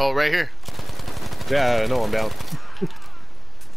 Oh, right here. Yeah, I know I'm down.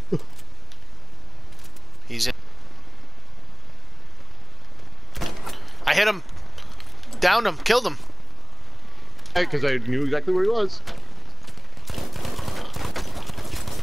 He's in. I hit him. Downed him. Killed him. Because I knew exactly where he was.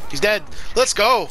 He's dead. Let's go.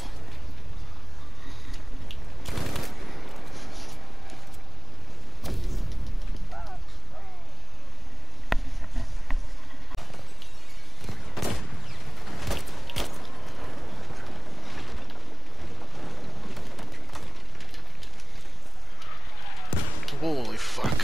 Holy fuck.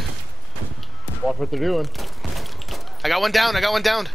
Watch what they're doing. I got one down. I got one down.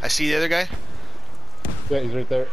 I see the other guy. Yeah, he's right there.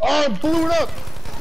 Oh, I'm blew it up!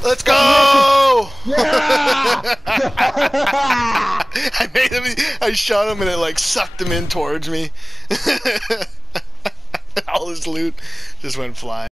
Let's go! Yeah! I made him. I shot him and it like sucked him in towards me. All his loot just went flying.